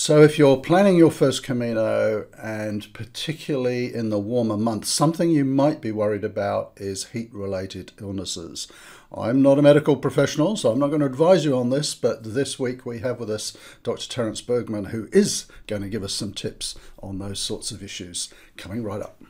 So, if you're planning your first Camino, and particularly in the warmer months, something you might be worried about is heat related illnesses. I'm not a medical professional, so I'm not going to advise you on this, but this week we have with us Dr. Terence Bergmann, who is going to give us some tips on those sorts of issues coming right up.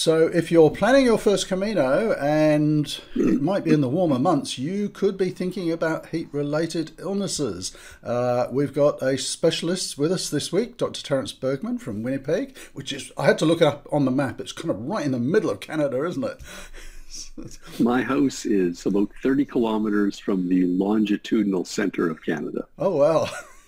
So, if you're planning your first Camino and it might be in the warmer months, you could be thinking about heat related illnesses. Uh, we've got a specialist with us this week, Dr. Terence Bergmann from Winnipeg, which is, I had to look it up on the map. It's kind of right in the middle of Canada, isn't it? My house is about 30 kilometers from the longitudinal center of Canada. Oh, wow.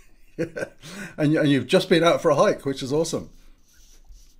yeah. and, and you've just been out for a hike, which is awesome.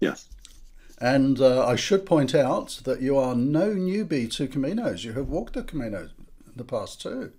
Yes. And uh, I should point out that you are no newbie to Caminos. You have walked the Camino in the past too.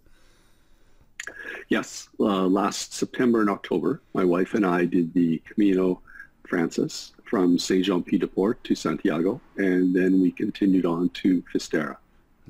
Yes. Uh, last September and October, my wife and I did the Camino Frances from Saint Jean Pied de Port to Santiago, and then we continued on to Finisterre.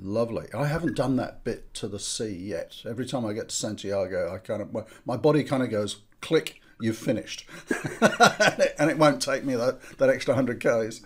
Lovely. I haven't done that bit to the sea yet. Every time I get to Santiago, I kind of my body kind of goes click you've finished. and it won't take me that, that extra 100 Ks.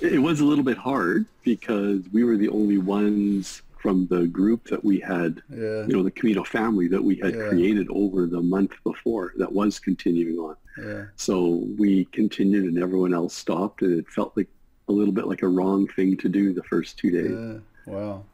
it was a little bit hard because we were the only ones from the group that we had, yeah. you know, the Camino family that we had yeah. created over the month before that was continuing on. Yeah. So we continued and everyone else stopped and it felt like a little bit like a wrong thing to do the first two days. Wow.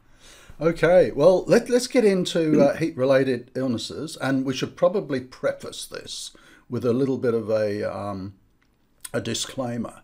Okay, well, let, us get into uh, heat related illnesses, and we should probably preface this with a little bit of a, um, a disclaimer.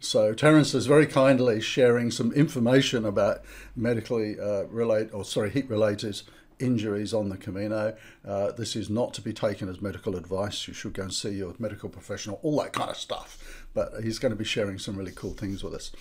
So, Terence is very kindly sharing some information about medically uh, related, or sorry, heat related injuries on the Camino. Uh, this is not to be taken as medical advice. You should go and see your medical professional, all that kind of stuff. But he's going to be sharing some really cool things with us.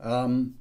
Um,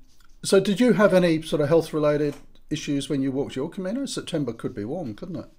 so, did you have any sort of health related issues when you walked your Camino? September could be warm, couldn't it?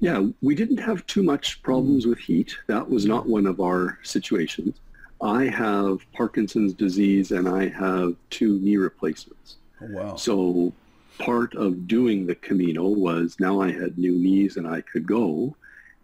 Yeah, we didn't have too much problems with heat. That was not one of our situations. I have Parkinson's disease and I have two knee replacements. Oh, wow. So part of doing the Camino was now I had new knees and I could go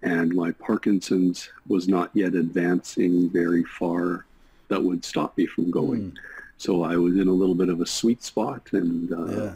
and my Parkinson's was not yet advancing very far that would stop me from going. Mm. So I was in a little bit of a sweet spot, and uh, yeah.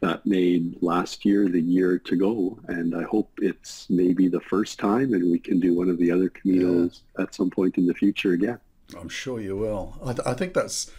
that made last year the year to go. And I hope it's maybe the first time, and we can do one of the other Caminos yeah. at some point in the future again. I'm sure you will. I, th- I think that's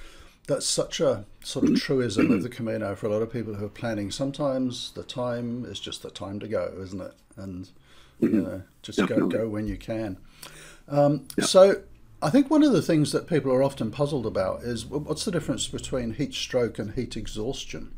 that's such a sort of truism of the Camino for a lot of people who are planning. Sometimes the time is just the time to go, isn't it? And you mm-hmm. know, just go go when you can. Um, So I think one of the things that people are often puzzled about is what's the difference between heat stroke and heat exhaustion?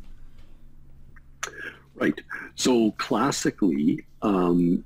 Right. So classically, um,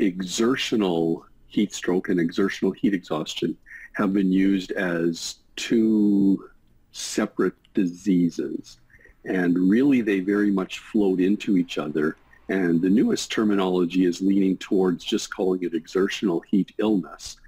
exertional heat stroke and exertional heat exhaustion have been used as two separate diseases. And really, they very much flowed into each other. And the newest terminology is leaning towards just calling it exertional heat illness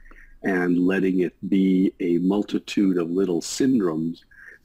and letting it be a multitude of little syndromes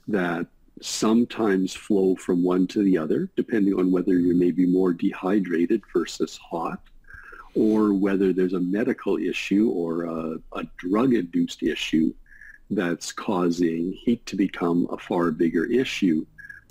that sometimes flow from one to the other, depending on whether you're maybe more dehydrated versus hot, or whether there's a medical issue or a, a drug-induced issue that's causing heat to become a far bigger issue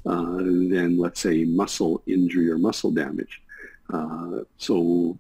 uh, than, let's say, muscle injury or muscle damage. Uh, so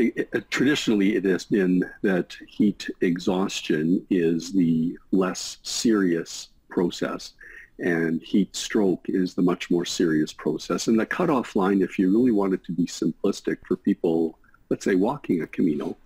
it, traditionally it has been that heat exhaustion is the less serious process and heat stroke is the much more serious process. And the cutoff line, if you really want it to be simplistic for people, let's say walking a Camino,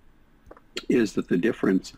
is that the difference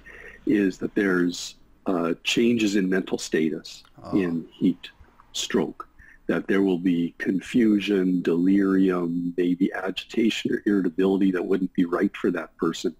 is that there's uh, changes in mental status oh. in heat stroke that there will be confusion, delirium, maybe agitation or irritability that wouldn't be right for that person,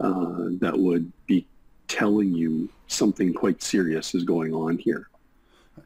uh, that would be telling you something quite serious is going on here.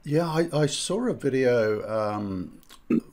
Yeah, I, I saw a video um,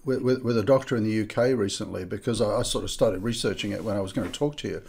with, with, with, a doctor in the UK recently because I, I, sort of started researching it when I was going to talk to you.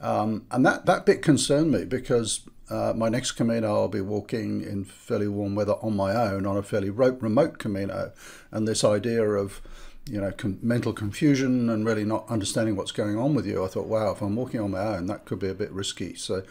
Um, and that, that bit concerned me because uh, my next Camino I'll be walking in fairly warm weather on my own on a fairly remote Camino. And this idea of you know, mental confusion and really not understanding what's going on with you, I thought, wow, if I'm walking on my own, that could be a bit risky. So,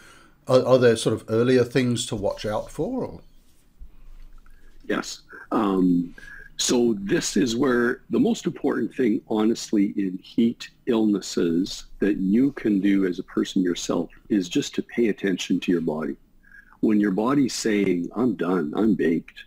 are, are there sort of earlier things to watch out for? Or? Yes. Um, so this is where the most important thing, honestly, in heat illnesses that you can do as a person yourself is just to pay attention to your body. When your body's saying, I'm done, I'm baked,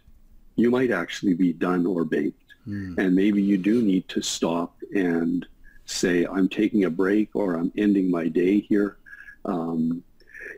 you might actually be done or baked. Mm. And maybe you do need to stop and say, I'm taking a break or I'm ending my day here. Um,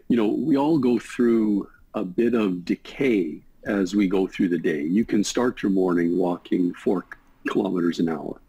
you know, we all go through a bit of decay as we go through the day. You can start your morning walking four kilometers an hour.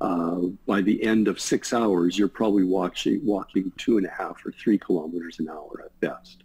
Uh, by the end of six hours, you're probably watching, walking two and a half or three kilometers an hour at best.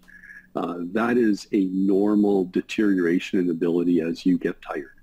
Uh, that is a normal deterioration in ability as you get tired.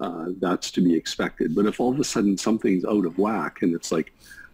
Uh, that's to be expected. But if all of a sudden something's out of whack and it's like,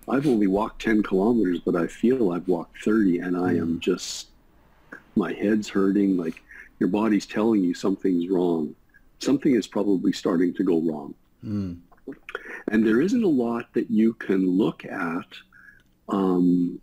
I've only walked 10 kilometers, but I feel I've walked 30 and I am mm. just, my head's hurting, like your body's telling you something's wrong. Something is probably starting to go wrong. Mm. And there isn't a lot that you can look at um,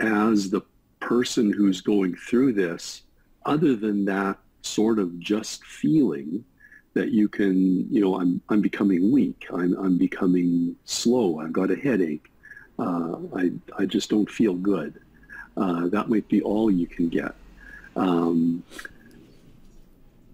as the person who's going through this other than that sort of just feeling that you can, you know, I'm, I'm becoming weak. I'm, I'm becoming slow. I've got a headache. Uh, I, I just don't feel good. Uh, that might be all you can get. Um,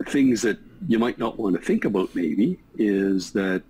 things that you might not want to think about maybe is that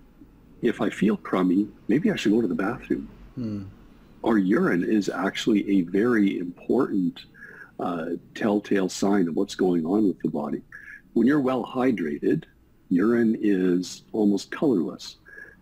if I feel crummy, maybe I should go to the bathroom. Hmm. Our urine is actually a very important uh, telltale sign of what's going on with the body. When you're well hydrated, urine is almost colorless.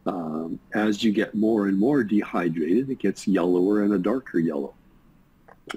Um, as you get more and more dehydrated, it gets yellower and a darker yellow.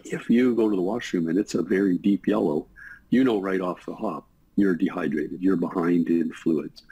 If you go to the washroom and it's a very deep yellow, you know right off the hop you're dehydrated, you're behind in fluids.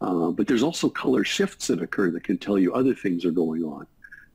Uh, but there's also color shifts that occur that can tell you other things are going on.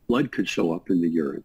Blood could show up in the urine.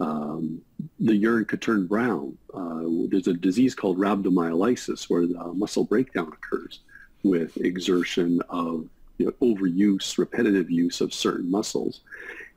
Um, the urine could turn brown. Uh, there's a disease called rhabdomyolysis where the muscle breakdown occurs with exertion of you know, overuse, repetitive use of certain muscles.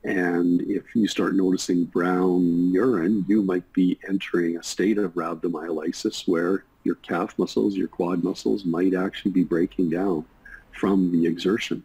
And if you start noticing brown urine, you might be entering a state of rhabdomyolysis where your calf muscles, your quad muscles might actually be breaking down from the exertion.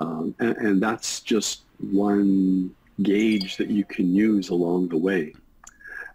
Um, and, and, that's just one gauge that you can use along the way.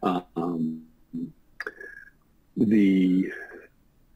Um, the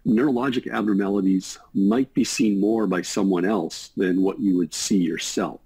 neurologic abnormalities might be seen more by someone else than what you would see yourself.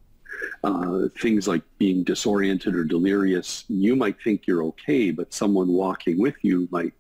Uh, things like being disoriented or delirious, you might think you're okay, but someone walking with you might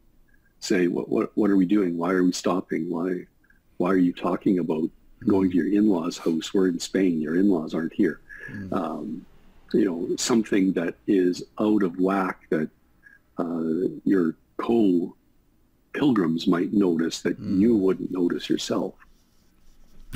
say, what, what, what are we doing? Why are we stopping? Why, why are you talking about going to your in-laws house? We're in Spain. Your in-laws aren't here. Mm. Um, you know, something that is out of whack that uh, your co pilgrims might notice that mm. you wouldn't notice yourself.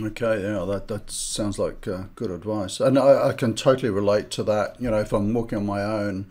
Okay, yeah, that that sounds like uh, good advice, and I, I, can totally relate to that. You know, if I'm walking on my own,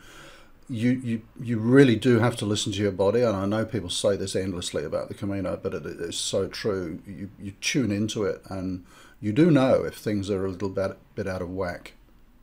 you you you really do have to listen to your body, and I know people say this endlessly about the Camino, but it is so true. You you tune into it, and you do know if things are a little bit bit out of whack.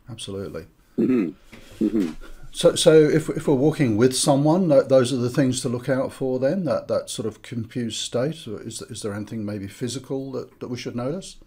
Absolutely. Mm-hmm. Mm-hmm. So, so if, if we're walking with someone, those are the things to look out for then, that, that sort of confused state? Is, is there anything maybe physical that, that we should notice?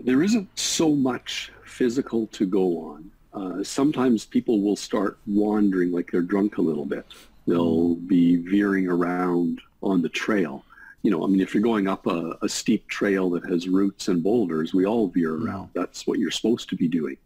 There isn't so much physical to go on. Uh, sometimes people will start wandering like they're drunk a little bit. They'll be veering around on the trail. You know, I mean, if you're going up a, a steep trail that has roots and boulders, we all veer mm. around. That's what you're supposed to be doing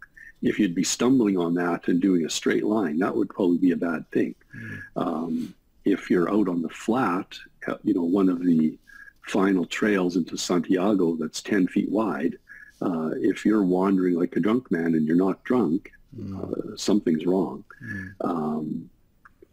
if you'd be stumbling on that and doing a straight line, that would probably be a bad thing. Mm-hmm. Um, if you're out on the flat, uh, you know, one of the final trails into Santiago that's 10 feet wide, uh, if you're wandering like a drunk man and you're not drunk, mm-hmm. uh, something's wrong. Mm-hmm. Um,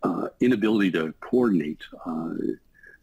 uh, inability to coordinate. Uh,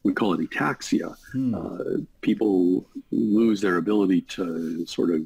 we call it ataxia. Uh, people lose their ability to sort of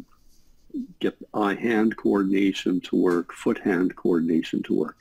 get eye-hand coordination to work, foot-hand coordination to work.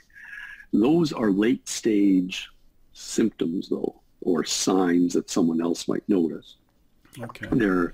Those are late-stage symptoms, though, or signs that someone else might notice. Okay. There,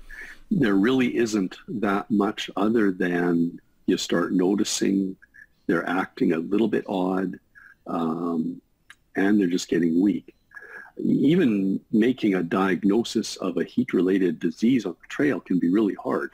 there really isn't that much other than you start noticing they're acting a little bit odd, um, and they're just getting weak. Even making a diagnosis of a heat-related disease on the trail can be really hard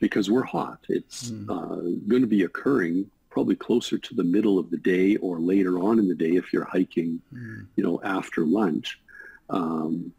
because we're hot. It's Mm. uh, going to be occurring probably closer to the middle of the day or later on in the day if you're hiking, Mm. you know, after lunch. Um,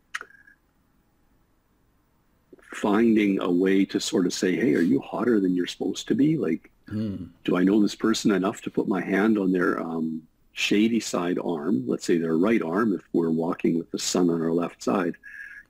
finding a way to sort of say, hey, are you hotter than you're supposed to be? Like, Mm. do I know this person enough to put my hand on their um, shady side arm, let's say their right arm, if we're walking with the sun on our left side,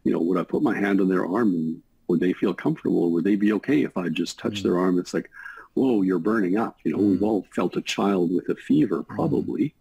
you know, would I put my hand on their arm and would they feel comfortable? Would they be okay if I just touch Mm. their arm? It's like, whoa, you're burning up. You know, Mm. we've all felt a child with a fever probably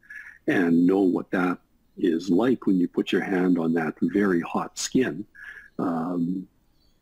and know what that is like when you put your hand on that very hot skin um,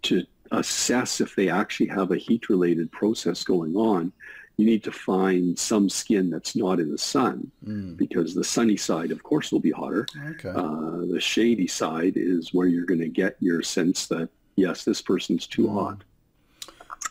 to assess if they actually have a heat-related process going on you need to find some skin that's not in the sun Mm. because the sunny side, of course, will be hotter. Okay. Uh, the shady side is where you're going to get your sense that, yes, this person's too Mm. hot.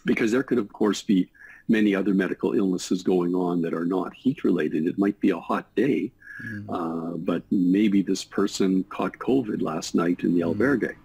Because there could, of course, be many other medical illnesses going on that are not heat related. It might be a hot day, Mm. uh, but maybe this person caught COVID last night in the Mm. albergue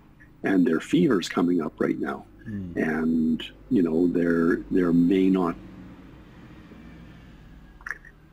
and their fever's coming up right now Mm. and you know there there may not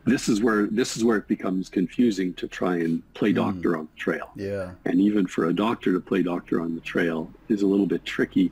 this is where this is where it becomes confusing to try and play Hmm. doctor on the trail Yeah. and even for a doctor to play doctor on the trail is a little bit tricky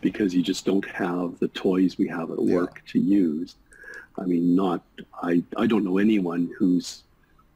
because you just don't have the toys we have at Yeah. work to use i mean not i i don't know anyone who's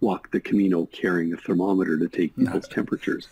walked the camino carrying a thermometer to take people's temperatures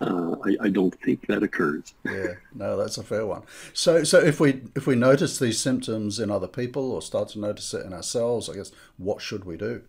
uh, I, I don't think that occurs Yeah, no, that's a fair one. So, so if we if we notice these symptoms in other people or start to notice it in ourselves, I guess what should we do?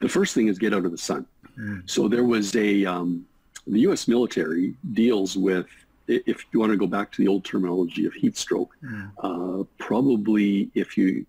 the first thing is get out of the sun. Mm. So there was a, um, the U.S. military deals with, if you want to go back to the old terminology of heat stroke, Mm. uh, probably if you,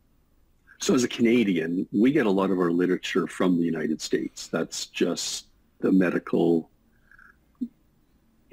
so as a Canadian, we get a lot of our literature from the United States. That's just the medical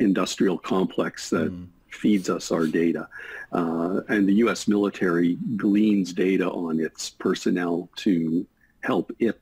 industrial complex that Mm. feeds us our data. Uh, and the U.S. military gleans data on its personnel to help it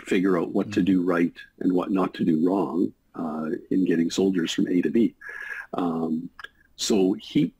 figure out what to do right and what not to do wrong uh, in getting soldiers from A to B. Um, so heat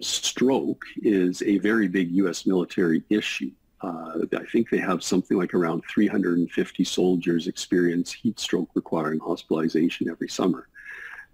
stroke is a very big U.S. military issue. Uh, I think they have something like around 350 soldiers experience heat stroke requiring hospitalization every summer.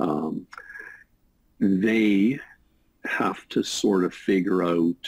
Um, they have to sort of figure out,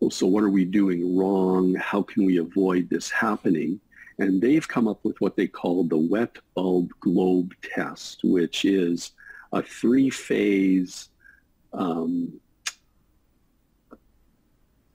well, so what are we doing wrong? How can we avoid this happening? And they've come up with what they call the wet bulb globe test, which is a three-phase um,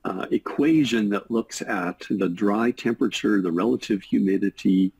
uh, equation that looks at the dry temperature, the relative humidity,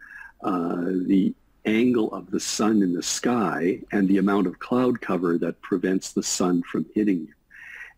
uh, the angle of the sun in the sky, and the amount of cloud cover that prevents the sun from hitting you.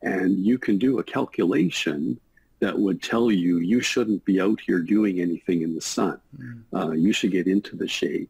And you can do a calculation that would tell you you shouldn't be out here doing anything in the sun. Mm. Uh, you should get into the shade.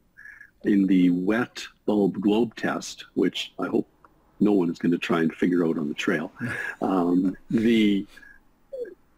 In the wet bulb globe test, which I hope no one is going to try and figure out on the trail, um, the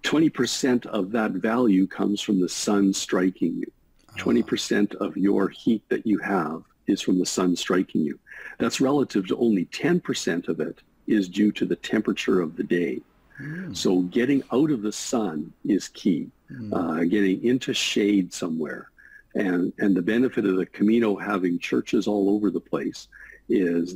20% of that value comes from the sun striking you. 20% of your heat that you have is from the sun striking you. That's relative to only 10% of it is due to the temperature of the day. Mm. So getting out of the sun is key. Mm. Uh, getting into shade somewhere. And, and the benefit of the Camino having churches all over the place is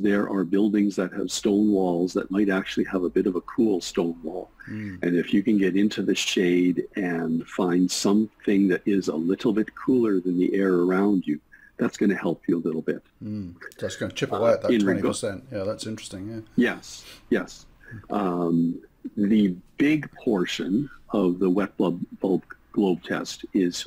there are buildings that have stone walls that might actually have a bit of a cool stone wall. Mm. And if you can get into the shade and find something that is a little bit cooler than the air around you, that's going to help you a little bit. Mm. It's going to chip away at that twenty percent. Yeah, that's interesting. Yeah. Yes, yes. Um, the big portion of the wet bulb, bulb globe test is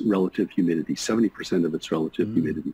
relative humidity. 70% of it's relative Mm. humidity.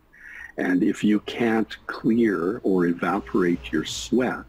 And if you can't clear or evaporate your sweat,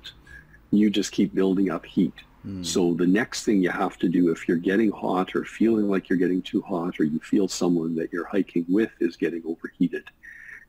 you just keep building up heat. Mm. So the next thing you have to do if you're getting hot or feeling like you're getting too hot or you feel someone that you're hiking with is getting overheated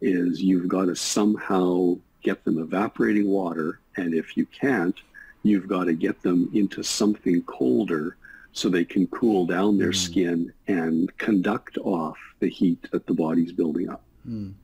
is you've got to somehow get them evaporating water and if you can't, you've got to get them into something colder so they can cool down their mm. skin and conduct off the heat that the body's building up. Mm.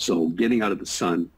So getting out of the sun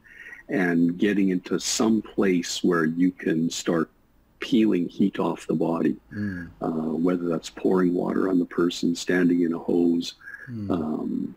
and getting into some place where you can start peeling heat off the body, mm. uh, whether that's pouring water on the person, standing in a hose, mm. um,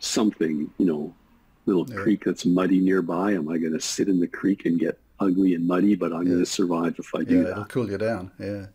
something, you know, little yeah. creek that's muddy nearby. Am I going to sit in the creek and get ugly and muddy, but I'm yeah. going to survive if I do yeah, that. It'll cool you down. Yeah.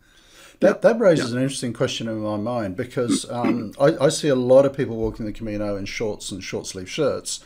That, that raises an interesting question in my mind because um, I, I, see a lot of people walking the Camino in shorts and short sleeve shirts.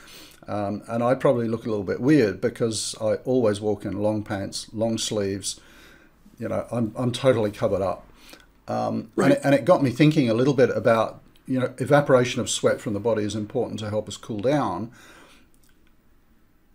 Um, and I probably look a little bit weird because I always walk in long pants, long sleeves. You know, I'm, I'm totally covered up. Um, right. and, it, and it got me thinking a little bit about, you know, evaporation of sweat from the body is important to help us cool down.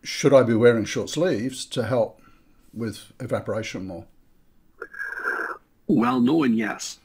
Should I be wearing short sleeves to help with evaporation more? Well, no and yes.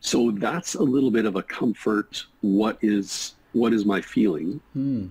So that's a little bit of a comfort. What is what is my feeling? Hmm.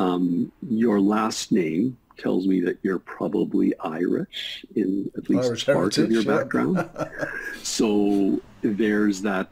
Um, your last name tells me that you're probably Irish in at least Irish part of your background. so there's that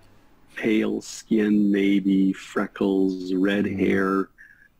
pale skin, maybe freckles, red mm. hair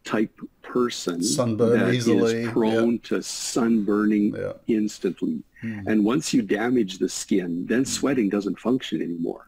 type person Sunburn that easily. is prone to sunburning yeah. instantly. Mm. And once you damage the skin, then mm. sweating doesn't function anymore.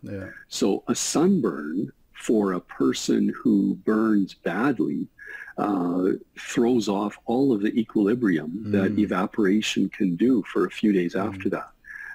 So a sunburn for a person who burns badly uh, throws off all of the equilibrium mm. that evaporation can do for a few days mm. after that.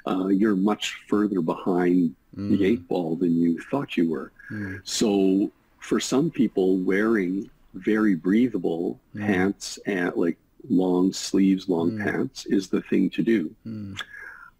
Uh, you're much further behind the mm. eight ball than you thought you were. Mm. So for some people, wearing very breathable pants and like long sleeves, long pants is the thing to do.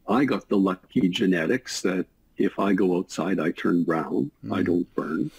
I got the lucky genetics that if I go outside, I turn brown. I don't burn.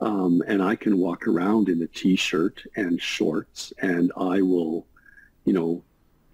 Um, and I can walk around in a t-shirt and shorts and I will, you know,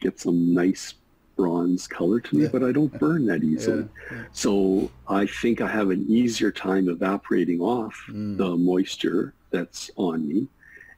get some nice bronze color to me, yeah. but I don't burn that easily. Yeah. Yeah. So I think I have an easier time evaporating off mm. the moisture that's on me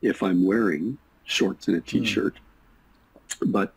if I'm wearing shorts and a mm. t-shirt. Mm. But,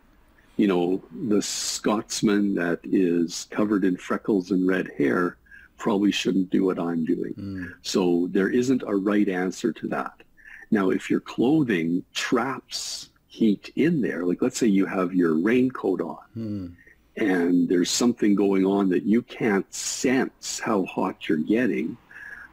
you know, the Scotsman that is covered in freckles and red hair, probably shouldn't do what I'm doing. Mm. So there isn't a right answer to that. Now, if your clothing traps heat in there, like let's say you have your raincoat on mm. and there's something going on that you can't sense how hot you're getting,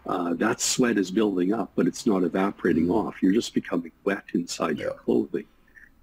uh, that sweat is building up, but it's not evaporating mm. off. You're just becoming wet inside yeah. your clothing.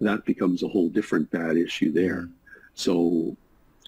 That becomes a whole different bad issue there. Mm. So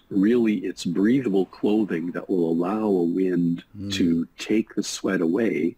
really it's breathable clothing that will allow a wind mm. to take the sweat away.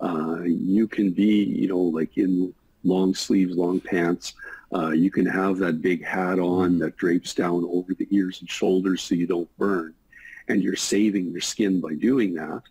Uh, you can be, you know, like in long sleeves, long pants. Uh, you can have that big hat on mm. that drapes down over the ears and shoulders so you don't burn. And you're saving your skin by doing that.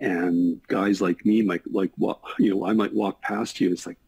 And guys like me might like, well, you know, I might walk past you. It's like,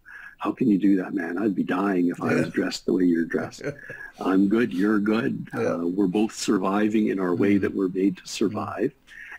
how can you do that, man? I'd be dying if I was dressed the way you're dressed. I'm good, you're good. Yeah. Uh, we're both surviving in our way mm. that we're made to survive. Mm.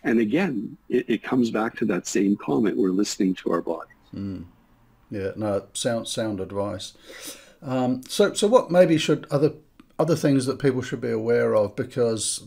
And again, it, it, comes back to that same comment. We're listening to our bodies. Mm. Yeah, no, sound sound advice. Um, so, so what maybe should other other things that people should be aware of because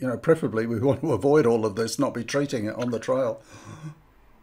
you know preferably we want to avoid all of this, not be treating it on the trail.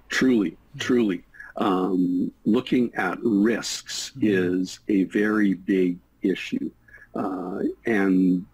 Truly, truly um, looking at risks is a very big issue. Uh, and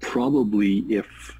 probably if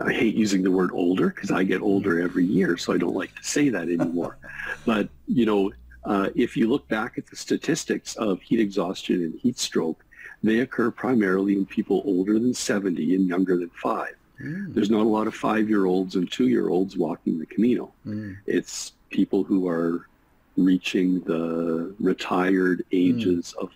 I hate using the word older because I get older every year, so I don't like to say that anymore. but, you know, uh, if you look back at the statistics of heat exhaustion and heat stroke, they occur primarily in people older than 70 and younger than 5. Mm. There's not a lot of five-year-olds and two-year-olds walking the Camino. Mm. It's people who are reaching the retired ages mm. of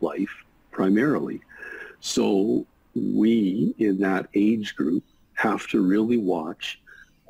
life primarily. So we in that age group have to really watch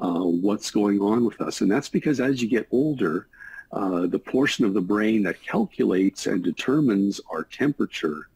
uh, what's going on with us. And that's because as you get older, uh, the portion of the brain that calculates and determines our temperature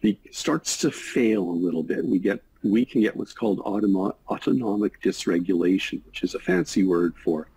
be, starts to fail a little bit. We get we can get what's called automo- autonomic dysregulation, which is a fancy word for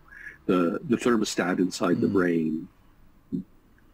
the, the thermostat inside mm. the brain.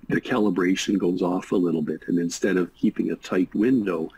The calibration goes off a little bit, and instead of keeping a tight window,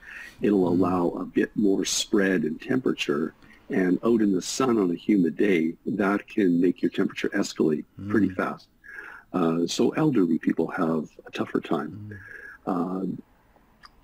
it'll mm. allow a bit more spread in temperature. And out in the sun on a humid day, that can make your temperature escalate mm. pretty fast. Uh, so elderly people have a tougher time. Mm. Uh,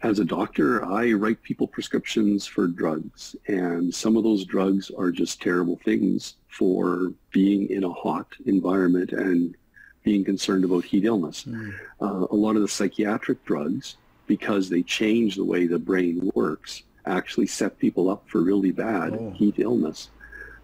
as a doctor, I write people prescriptions for drugs, and some of those drugs are just terrible things for being in a hot environment and being concerned about heat illness. Mm. Uh, a lot of the psychiatric drugs, because they change the way the brain works, actually set people up for really bad oh. heat illness.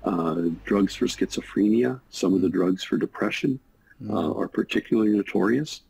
Uh, drugs for schizophrenia, some mm. of the hmm. drugs for depression mm. uh, are particularly notorious.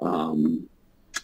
Um,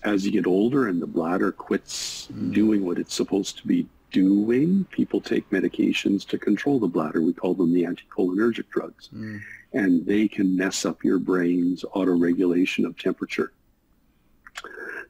as you get older and the bladder quits mm. doing what it's supposed to be doing, people take medications to control the bladder. We call them the anticholinergic drugs. Mm. And they can mess up your brain's autoregulation of temperature.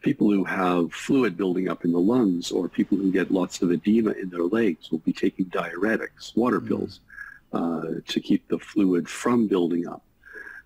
People who have fluid building up in the lungs or people who get lots of edema in their legs will be taking diuretics, water mm. pills, uh, to keep the fluid from building up.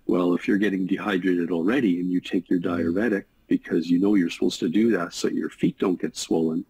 Well, if you're getting dehydrated already and you take your mm. diuretic, because you know you're supposed to do that so your feet don't get swollen.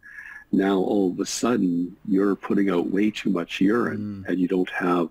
Now all of a sudden you're putting out way too much urine mm. and you don't have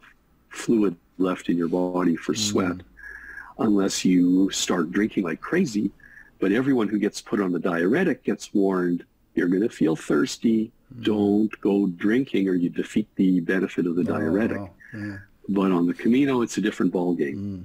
fluid left in your body for mm. sweat unless you start drinking like crazy. But everyone who gets put on the diuretic gets warned, you're going to feel thirsty. Mm. Don't go drinking or you defeat the benefit of the oh, diuretic. Wow. Yeah. But on the Camino, it's a different ballgame.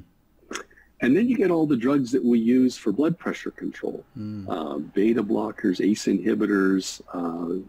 And then you get all the drugs that we use for blood pressure control, mm. uh, beta blockers, ACE inhibitors, uh,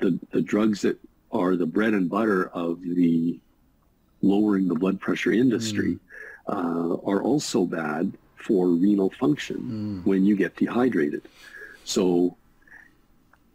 the, the drugs that are the bread and butter of the lowering the blood pressure industry mm. uh, are also bad for renal function mm. when you get dehydrated. So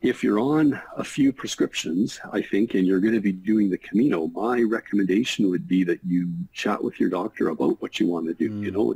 if you're on a few prescriptions, I think, and you're going to be doing the Camino, my recommendation would be that you chat with your doctor about what you want to do. Mm. You know,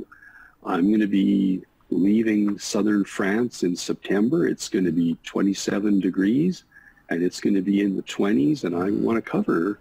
I'm going to be leaving southern France in September. It's going to be 27 degrees and it's going to be in the 20s and I mm. want to cover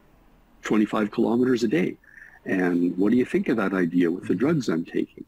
25 kilometers a day. And what do you think of that idea with the mm. drugs I'm taking?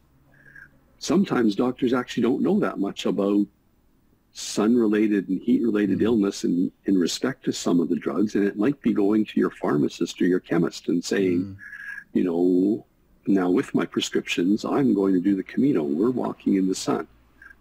Sometimes doctors actually don't know that much about sun-related and heat-related mm-hmm. illness in, in respect to some of the drugs, and it might be going to your pharmacist or your chemist and saying, mm. you know, now with my prescriptions, I'm going to do the Camino. We're walking in the sun.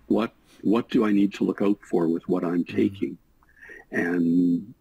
What what do I need to look out for with what I'm mm. taking? And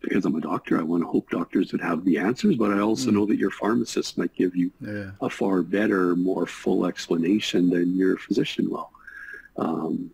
because I'm a doctor, I want to hope doctors would have the answers, but I also mm. know that your pharmacist might give you yeah. a far better, more full explanation than your physician will. Um,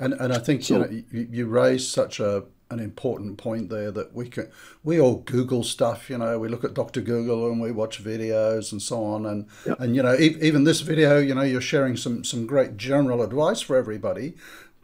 and and I think so, you know you, you raise such a an important point there that we can we all Google stuff. You know, we look at Doctor Google and we watch videos and so on. And yep. and you know, e- even this video, you know, you're sharing some some great general advice for everybody,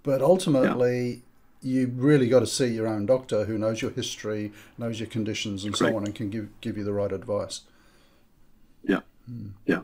but ultimately. You really got to see your own doctor who knows your history, knows your conditions, and so on, and can give give you the right advice. Yeah, hmm. yeah.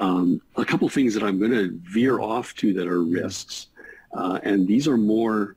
Um, a couple things that I'm going to veer off to that are risks. Uh, and these are more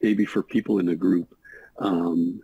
maybe for people in a group. Um,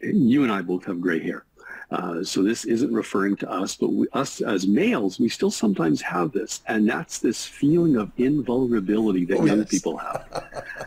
you and I both have gray hair. Uh, so this isn't referring to us, but we, us as males, we still sometimes have this, and that's this feeling of invulnerability that oh, young yes. people have.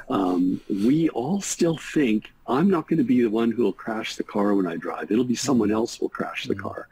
um, we all still think I'm not going to be the one who will crash the car when I drive. It'll be someone else who will crash the mm-hmm. car.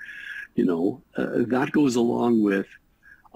You know, uh, that goes along with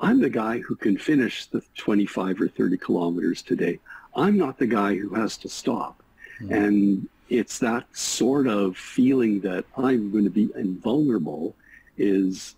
I'm the guy who can finish the 25 or 30 kilometers today. I'm not the guy who has to stop. Mm. And it's that sort of feeling that I'm going to be invulnerable is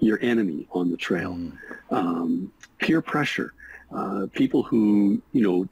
your enemy on the trail. Mm. Um, peer pressure. Uh, people who, you know,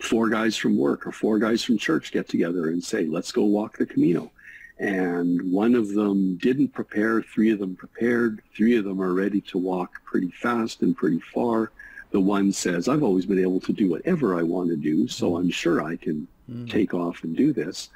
four guys from work or four guys from church get together and say, let's go walk the Camino and one of them didn't prepare, three of them prepared, three of them are ready to walk pretty fast and pretty far. The one says, I've always been able to do whatever I want to do, so I'm sure I can mm. take off and do this.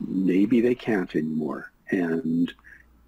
Maybe they can't anymore. And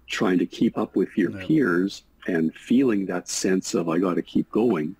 trying to keep up with your Yeah. peers and feeling that sense of I got to keep going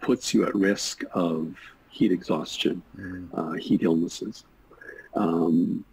puts you at risk of heat exhaustion, Mm. uh, heat illnesses. Um,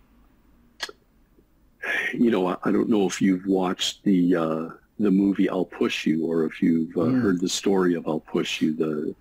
you know, I, I don't know if you've watched the uh, the movie "I'll Push You" or if you've uh, heard the story of "I'll Push You," the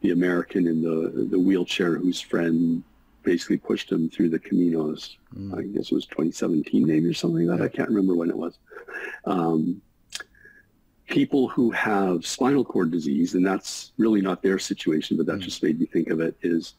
the American in the the wheelchair whose friend basically pushed him through the Caminos. Mm. I guess it was 2017, maybe or something like that. I can't remember when it was. Um, people who have spinal cord disease, and that's really not their situation, but that Mm. just made me think of it, is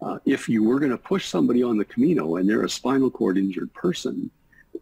uh, if you were going to push somebody on the Camino and they're a spinal cord injured person,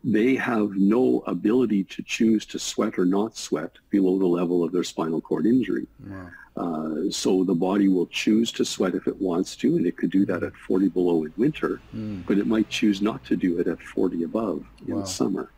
they have no ability to choose to sweat or not sweat below the level of their spinal cord injury. Wow. Uh, so the body will choose to sweat if it wants to, and it could do that at 40 below in winter, Mm. but it might choose not to do it at 40 above in summer.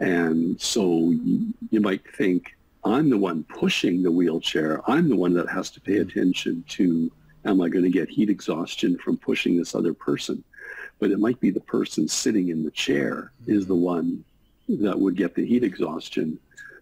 And so you, you might think, I'm the one pushing the wheelchair. I'm the one that has to pay Mm. attention to, am I going to get heat exhaustion from pushing this other person? But it might be the person sitting in the chair is the one that would get the heat exhaustion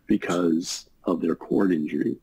because of their cord injury.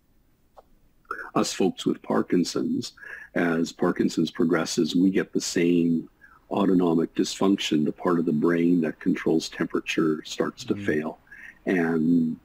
Us folks with Parkinson's, as Parkinson's progresses, we get the same autonomic dysfunction. The part of the brain that controls temperature starts to Mhm. fail. And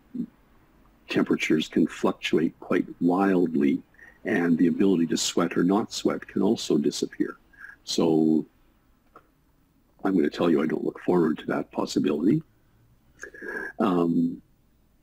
temperatures can fluctuate quite wildly and the ability to sweat or not sweat can also disappear. So I'm going to tell you I don't look forward to that possibility. Um,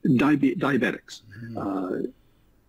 diabe- diabetics. Mm. Uh,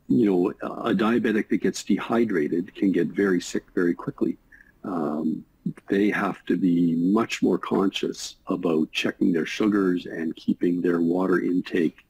you know, a diabetic that gets dehydrated can get very sick very quickly. Um, they have to be much more conscious about checking their sugars and keeping their water intake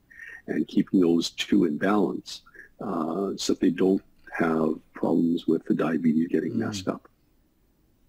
and keeping those two in balance uh, so that they don't have problems with the diabetes getting Mm. messed up.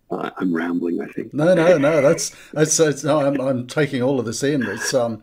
Uh, I'm rambling, I think. No, no, no. That's that's. that's no, I'm, I'm taking all of this in. It's um,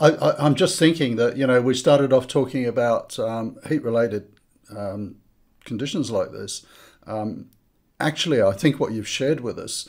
I, I'm just thinking that you know we started off talking about um, heat-related um, conditions like this. Um, actually, I think what you've shared with us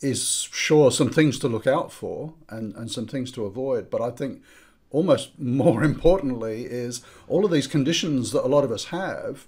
is sure some things to look out for and and some things to avoid. But I think almost more importantly is all of these conditions that a lot of us have.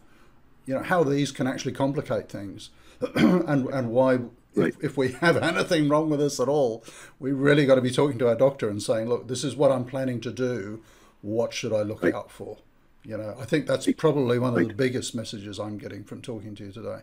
You know how these can actually complicate things. and and why Right. if, if we have anything wrong with us at all, we really got to be talking to our doctor and saying, look, this is what I'm planning to do. What should I look Right. out for? You know, I think that's probably one of the biggest messages I'm getting from talking to you today.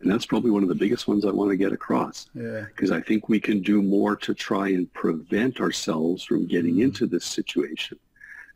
And that's probably one of the biggest ones I want to get across. Yeah. because I think we can do more to try and prevent ourselves from getting Mm. into this situation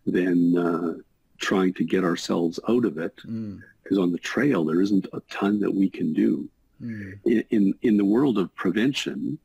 than uh, trying to get ourselves out of it. Mm, Because on the trail, there isn't a ton that we can do. mm, In, in, in the world of prevention,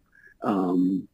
um,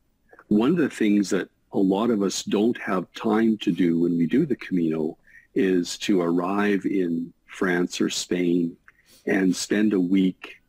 one of the things that a lot of us don't have time to do when we do the Camino is to arrive in France or Spain and spend a week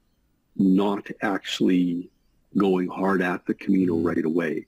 not actually going hard at the Camino Mm. right away.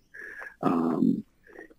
Um,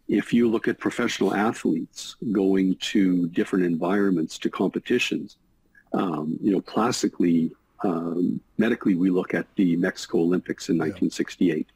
if you look at professional athletes going to different environments, to competitions, um, you know, classically, um, medically, we look at the Mexico Olympics in Yeah. 1968,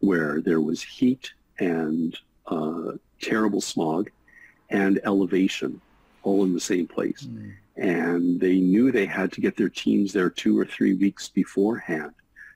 where there was heat and uh, terrible smog and elevation all in the same place mm, and they knew they had to get their teams there two or three weeks beforehand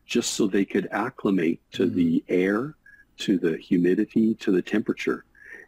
just so they could acclimate to Mhm. the air, to the humidity, to the temperature.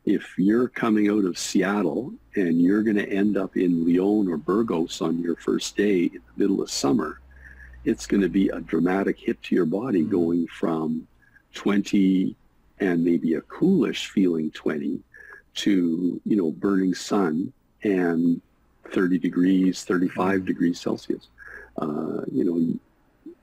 If you're coming out of Seattle and you're going to end up in León or Burgos on your first day in the middle of summer, it's going to be a dramatic hit to your body Mhm. going from 20 and maybe a coolish feeling 20 to, you know, burning sun and 30 degrees, 35 Mhm. degrees Celsius. Uh, you know,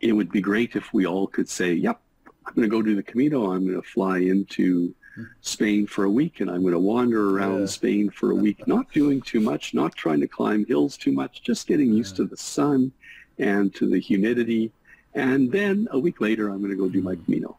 it would be great if we all could say, yep, I'm going to go do the Camino. I'm going to fly into. Spain for a week and I'm going to wander around Yeah. Spain for a week, not doing too much, not trying to climb hills too much, just getting used to the sun and to the humidity. And then a week later, I'm going to go do my Mhm. Camino.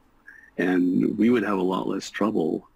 And we would have a lot less trouble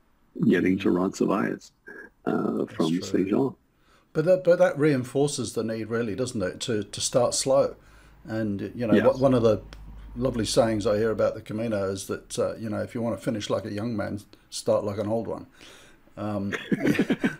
getting to Roncesvalles uh, from. Saint Jean. But that but that reinforces the need, really, doesn't it, to to start slow, and you know Yes. one of the lovely sayings I hear about the Camino is that uh, you know if you want to finish like a young man, start like an old one. Um,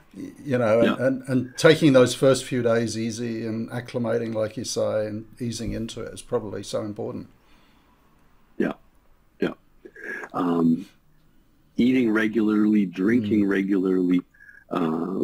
you know, and, yeah. and, and taking those first few days easy and acclimating, like you say, and easing into it is probably so important. Yeah, yeah. Um, eating regularly, drinking mm. regularly. Uh,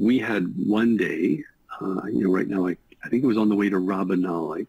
we had one day, uh, you know, right now, I, I think it was on the way to Rabanal.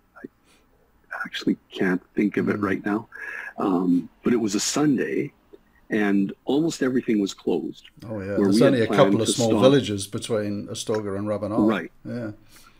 Actually can't think of it right now. Um, but it was a Sunday and almost everything was closed. Oh yeah, there's only a couple of small stop. villages between Astorga and Rabanal. Right. Yeah.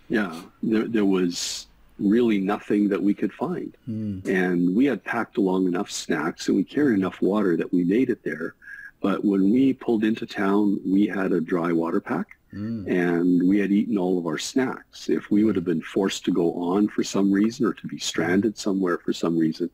Yeah. There, there was really nothing that we could find, mm. and we had packed along enough snacks and we carried enough water that we made it there. But when we pulled into town, we had a dry water pack. Mm. And we had eaten all of our snacks. If we would have been forced to go on for some reason or to be stranded somewhere for some reason,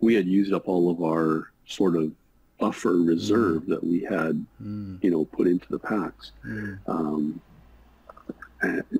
we had used up all of our sort of buffer reserve mm. that we had, mm. you know, put into the packs. Mm. Um,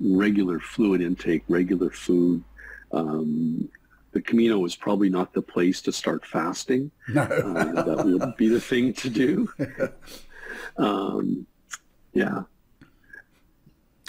regular fluid intake, regular food. Um, the Camino was probably not the place to start fasting. No. uh, that wouldn't be the thing to do. um, yeah.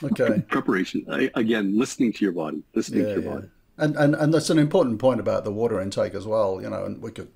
Okay. Preparation. I, again, listening to your body, listening yeah, to your yeah. body. And, and and that's an important point about the water intake as well. You know, and we could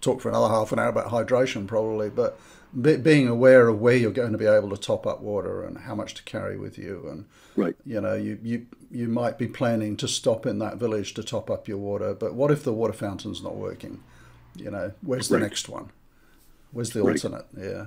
talk for another half an hour about hydration probably, but be, being aware of where you're going to be able to top up water and how much to carry with you, and right, you know, you you you might be planning to stop in that village to top up your water, but what if the water fountain's not working? You know, where's the right. next one? Where's the alternate? Right. Yeah.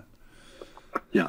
Yeah.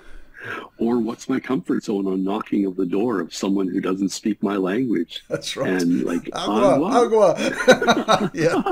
Or what's my comfort zone on knocking of the door of someone who doesn't speak my language? That's right. And like agua, agua. agua. yeah.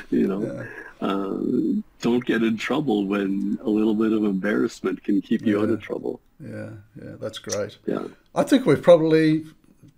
you know, yeah. Uh, don't get in trouble when a little bit of embarrassment can keep you yeah. out of trouble. Yeah, yeah, that's great. Yeah, I think we've probably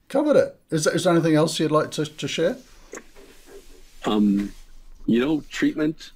covered it. Is there, is there anything else you'd like to, to share? Um, you know, treatment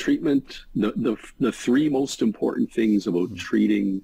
treatment, the, the, the three most important things about mm. treating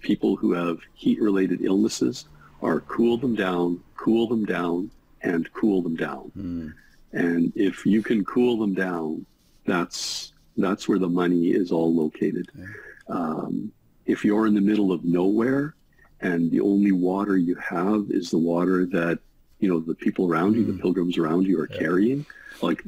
people who have heat related illnesses are cool them down, cool them down, and cool them down. Mm. And if you can cool them down, that's that's where the money is all located. Yeah. Um, if you're in the middle of nowhere and the only water you have is the water that you know the people around mm. you, the hmm. pilgrims around you are yeah. carrying, like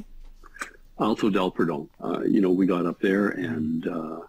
Alto del Perdon. Uh, you know, we got up there and uh,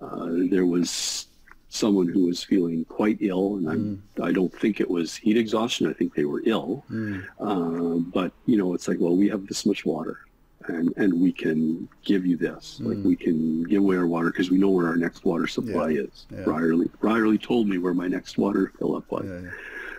uh, there was someone who was feeling quite ill, and mm. I don't think it was heat exhaustion. I think they were ill. Mm. Uh, but you know, it's like, well, we have this much water, and and we can give you this. Mm. Like we can give away our water because we know where our next water supply yeah. is. Yeah. Brierley Brierley told me where my next water fill up was. Yeah,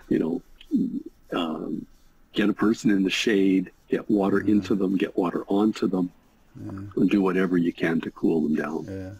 you know. Um, get a person in the shade, get water yeah. into them, get water onto them, yeah. and do whatever you can to cool them down. Yeah.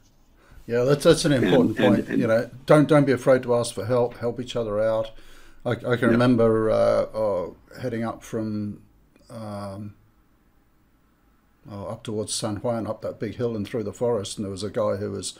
Yeah, that's that's an important and, point. And, and, you know, don't don't be afraid to ask for help. Help each other out. I, I can yeah. remember uh, oh, heading up from um, oh, up towards San Juan, up that big hill and through the forest, and there was a guy who was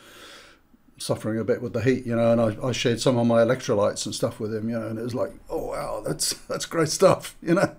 suffering a bit with the heat, you know, and I, I shared some of my electrolytes and stuff with him, you know, and it was like, oh wow, that's that's great stuff, you know.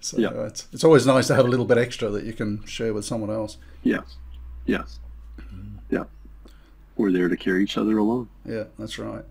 So yeah. it's it's always nice to have a little bit extra that you can share with someone else. Yes, yes, yeah. We're there to carry each other along. Yeah, that's right.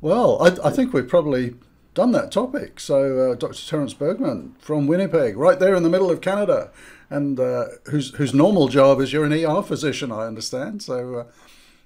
Well, I, I think we've probably done that topic. So, uh, Dr. Terence Bergmann from Winnipeg, right there in the middle of Canada, and uh, whose whose normal job is you're an ER physician, I understand. So, uh,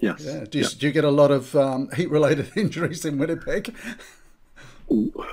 Yes. Yeah. Do you, do you get a lot of um, heat-related injuries in Winnipeg?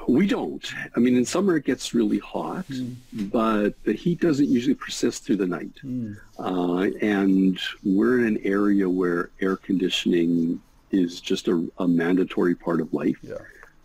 We don't. I mean, in summer it gets really hot, mm. but the heat doesn't usually persist through the night. Mm. Uh, and we're in an area where air conditioning is just a, a mandatory part of life. Yeah.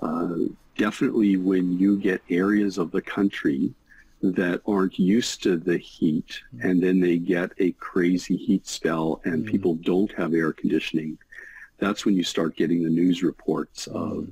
Uh, definitely when you get areas of the country that aren't used to the heat mm. and then they get a crazy heat spell and mm. people don't have air conditioning that's when you start getting the news reports of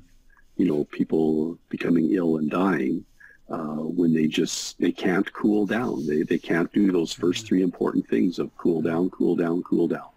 you know people becoming ill and dying uh, when they just they can't cool down they, they can't do those first mm. three important things of cool down cool down cool down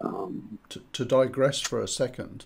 um, to, to digress for a second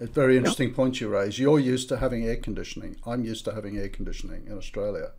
a very interesting yeah. point you raise you're used to having air conditioning i'm used to having air conditioning in australia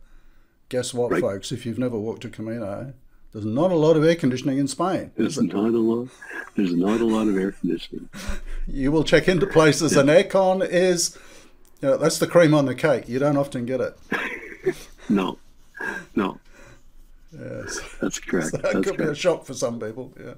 guess what, right. folks? If you've never walked a Camino, there's not a lot of air conditioning in Spain. There's not a lot. There's not a lot of air conditioning. You will check into places, and aircon is you know, that's the cream on the cake. You don't often get it. no, no. Yes, that's correct. So that that's could correct. be a shock for some people. Yeah.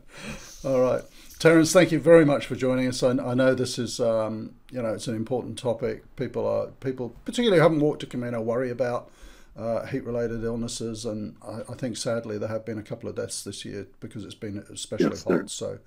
All right, Terence, thank you very much for joining us. I, I know this is, um, you know, it's an important topic. People are people, particularly who haven't walked a Camino, worry about uh, heat-related illnesses, and I, I, think sadly there have been a couple of deaths this year because it's been especially yes, hot. So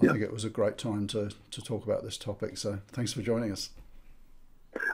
I yeah. think it was a great time to to talk about this topic. So thanks for joining us.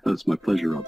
It's my pleasure, Rob.